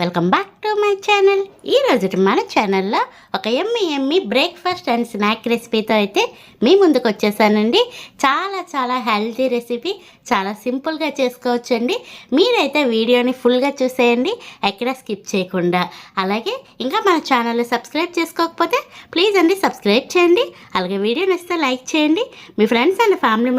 Welcome back to my channel. ఈ రోజు మన ఛానల్లో ఒక ఎమ్మి ఎమ్మి బ్రేక్ఫాస్ట్ అండ్ స్నాక్ రెసిపీతో అయితే మీ ముందుకు వచ్చేసానండి. చాలా చాలా హెల్తీ రెసిపీ. చాలా సింపుల్గా చేసుకోవచ్చండి. మీరైతే వీడియోని ఫుల్గా చూసేయండి. ఎక్కడ స్కిప్ చేయకుండా. అలాగే ఇంకా మన ఛానల్ సబ్స్క్రైబ్ చేసుకోకపోతే ప్లీజ్ అండి సబ్స్క్రైబ్ చేయండి. అలాగే వీడియో నచ్చితే లైక్ చేయండి. మీ ఫ్రెండ్స్ అండ్ ఫ్యామిలీ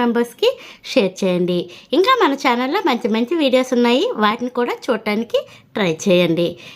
మెంబర్స్కి షేర్ చేయండి. ఇంకా మన ఛానల్లో మంచి మంచి వీడియోస్ ఉన్నాయి. వాటిని కూడా చూడటానికి ట్రై చేయండి.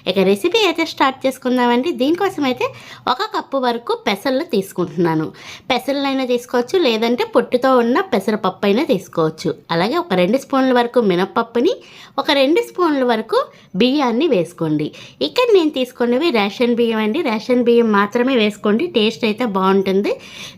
ఇక రెసిపీ అయితే స్టార్ట్ చేసుకుందామండి. దీనికోసం అయితే ఒక కప్పు వరకు పెసళ్ళు తీసుకుంటున్నాను. పెసళ్ళైనా తీసుకోవచ్చు లేదంటే పొట్టుతో ఉన్న పెసరపప్పు అయినా తీసుకోవచ్చు. అలాగే ఒక రెండు స్పూన్ల వరకు మినపప్పుని ఒక రెండు స్పూన్ల వరకు బియ్యాన్ని వేసుకోండి. ఇక్కడ నేను తీసుకున్నవి రేషన్ బియ్యం అండి. రేషన్ బియ్యం మాత్రమే వేసుకోండి. టేస్ట్ అయితే బాగుంటుంది.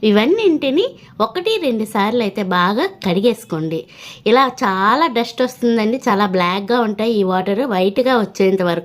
ఇవన్నింటిని ఒకటి రెండు సార్లు అయితే బాగా కడిగేసుకోండి. ఇలా చాలా డస్ట్ వస్తుందండి. చాలా బ్లాక్గా ఉంటాయి ఈ వాటర్. వైట్గా వచ్చేంత వరకు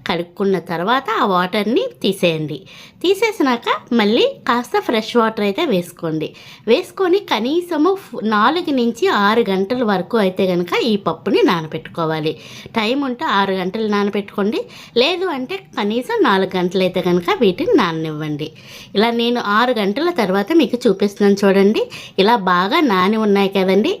కడుక్కున్న తర్వాత ఆ వాటర్ని తీసేయండి. తీసేసినాక మళ్ళీ కాస్త ఫ్రెష్ వాటర్ అయితే వేసుకోండి. వేసుకొని కనీసము నాలుగు నుంచి ఆరు గంటల వరకు అయితే కనుక ఈ పప్పుని నానబెట్టుకోవాలి టైం ఉంటే ఆరు గంటలు నానబెట్టుకోండి లేదు అంటే కనీసం నాలుగు గంటలు అయితే కనుక వీటిని నాననివ్వండి. ఇలా నేను ఆరు గంటల తర్వాత మీకు చూపిస్తున్నాను చూడండి. ఇలా బాగా నాని ఉన్నాయి కదండి.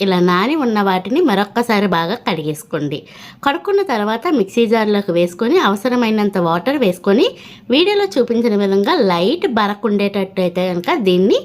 ఇలా నాని ఉన్న వాటిని మరొక్కసారి బాగా కడిగేసుకోండి. కడుక్కున్న తర్వాత మిక్సీ జార్లోకి వేసుకొని అవసరమైనంత వాటర్ వేసుకొని వీడియోలో చూపించిన విధంగా లైట్ బరకుండేటట్టు అయితే కనుక దీన్ని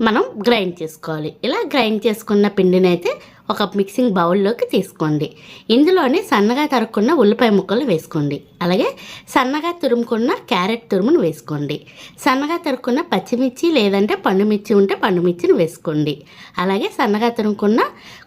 మనం గ్రైండ్ చేసుకోవాలి. ఇలా గ్రైండ్ చేసుకున్న పిండిని అయితే ఒక మిక్సింగ్ బౌల్లోకి తీసుకోండి. ఇందులోనే సన్నగా తరుక్కున్న ఉల్లిపాయ ముక్కలు వేసుకోండి. అలాగే సన్నగా తురుముకున్న క్యారెట్ తురుమును వేసుకోండి. సన్నగా తరుక్కున్న పచ్చిమిర్చి లేదంటే పండుమిర్చి ఉంటే పండుమిర్చిని వేసుకోండి. అలాగే సన్నగా తురుముకున్న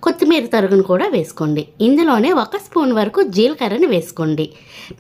కొత్తిమీర తరుగును కూడా వేసుకోండి. ఇందులోనే ఒక స్పూన్ వరకు జీలకర్రని వేసుకోండి.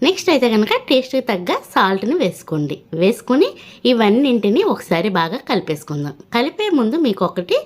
నెక్స్ట్ అయితే కనుక టేస్ట్కి తగ్గ సాల్ట్ని వేసుకోండి. వేసుకొని ఇవన్నింటినీ ఒకసారి బాగా కలిపేసుకుందాం. కలిపే ముందు మీకు ఒకటి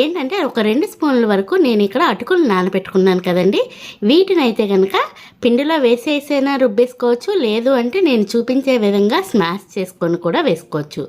ఏంటంటే ఒక రెండు స్పూన్ల వరకు నేను ఇక్కడ అటుకులు నానబెట్టుకున్నాను కదండి. వీటిని అయితే కనుక పిండిలో వేసేసైనా రుబ్బేసుకోవచ్చు. లేదు అంటే నేను చూపించే విధంగా స్మాష్ చేసుకొని కూడా వేసుకోవచ్చు.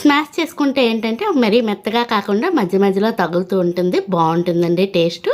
స్మాష్ చేసుకుంటే ఏంటంటే మరీ మెత్తగా కాకుండా మధ్య మధ్యలో తగులుతూ ఉంటుంది. బాగుంటుందండి టేస్ట్.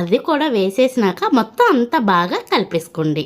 అది కూడా వేసేసినాక మొత్తం అంతా బాగా కలిపేసుకోండి.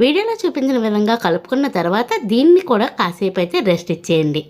వీడియోలో చూపించిన విధంగా కలుపుకున్న తర్వాత దీన్ని కూడా కాసేపు అయితే రెస్ట్ ఇచ్చేయండి.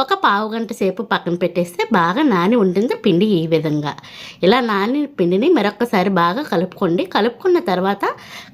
ఒక పావు గంట సేపు పక్కన పెట్టేస్తే బాగా నాని ఉంటుంది. పిండి ఈ విధంగా ఇలా నాని పిండిని మరొకసారి బాగా కలుపుకోండి. కలుపుకున్న తర్వాత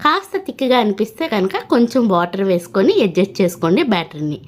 కాస్త తిక్కిగా అనిపిస్తే కనుక కొంచెం వాటర్ వేసుకొని అడ్జస్ట్ చేసుకోండి బ్యాటర్ని.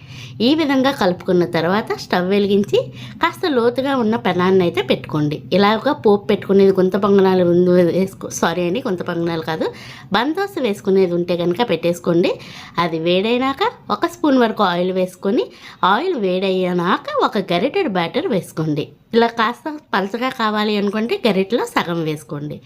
ఈ విధంగా కలుపుకున్న తర్వాత స్టవ్ వెలిగించి కాస్త లోతుగా ఉన్న పెనాన్ని అయితే పెట్టుకోండి. ఇలాగ పోపు పెట్టుకునేది గుంత పొంగనాలు ఉంది వేసుకో సారీ అండి గుంత పొంగనాలు కాదు. బందోస వేసుకునేది ఉంటే కనుక పెట్టేసుకోండి. అది వేడైనాక ఒక స్పూన్ వరకు ఆయిల్ వేసుకొని ఆయిల్ వేడయ్యాక ఒక గరిటెడ్ బ్యాటర్ వేసుకోండి. ఇలా కాస్త పలచగా కావాలి అనుకుంటే గరిటలో సగం వేసుకోండి.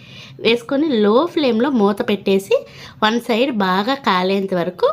వేసుకొని లో ఫ్లేమ్లో మూత పెట్టేసి వన్ సైడ్ బాగా కాలేంత వరకు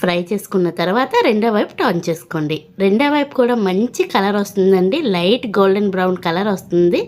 ఫ్రై చేసుకున్న తర్వాత రెండో వైపు టర్న్ చేసుకోండి. రెండో వైపు కూడా మంచి కలర్ వస్తుందండి. లైట్ గోల్డెన్ బ్రౌన్ కలర్ వస్తుంది.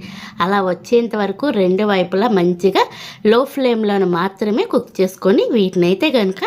అలా వచ్చేంత వరకు రెండు వైపులా మంచిగా లో ఫ్లేమ్లో మాత్రమే కుక్ చేసుకొని వీటిని అయితే కనుక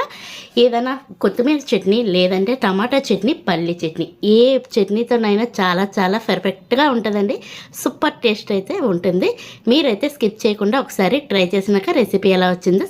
ఏదైనా కొత్తిమీర చట్నీ లేదంటే టమాటా చట్నీ పల్లి చట్నీ. ఏ చట్నీతోనైనా చాలా చాలా పర్ఫెక్ట్గా ఉంటుందండి. సూపర్ టేస్ట్ అయితే ఉంటుంది. మీరైతే స్కిప్ చేయకుండా ఒకసారి ట్రై చేసినాక రెసిపీ ఎలా వచ్చిందో